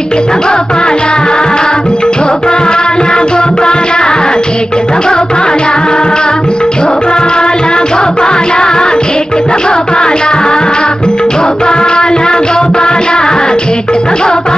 కేటిక గోపాల గోపాల గోపాల కేటిక గోపాల గోపాల గోపాల కేటిక గోపాల గోపాల గోపాల కేటిక గోపాల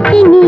ಕಿಣಿ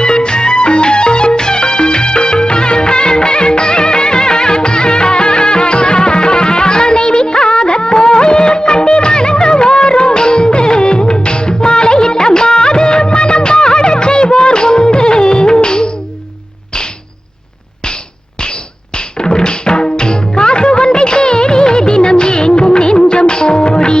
காசு ஒன்றை தேடி தினம் ஏங்கும் நெஞ்சம் கோடி.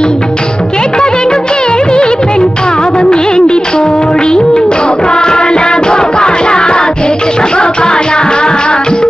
கேட்க வேண்டும் கேள்வி பெண் பாவம் ஏண்டி கோடி கோபாலா கோபாலா கேட்டுக்க கோபாலா.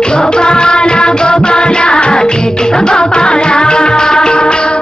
கோபாலா கோபாலா கேட்டுக்க கோபாலா.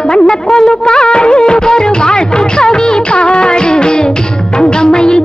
வண்ணக்கொலு பாரு ஒரு வாழ்த்து கவி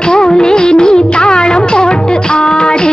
போலே நீ தாளம் போட்டு ஆடு.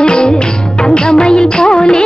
தங்கம்மையில் போலே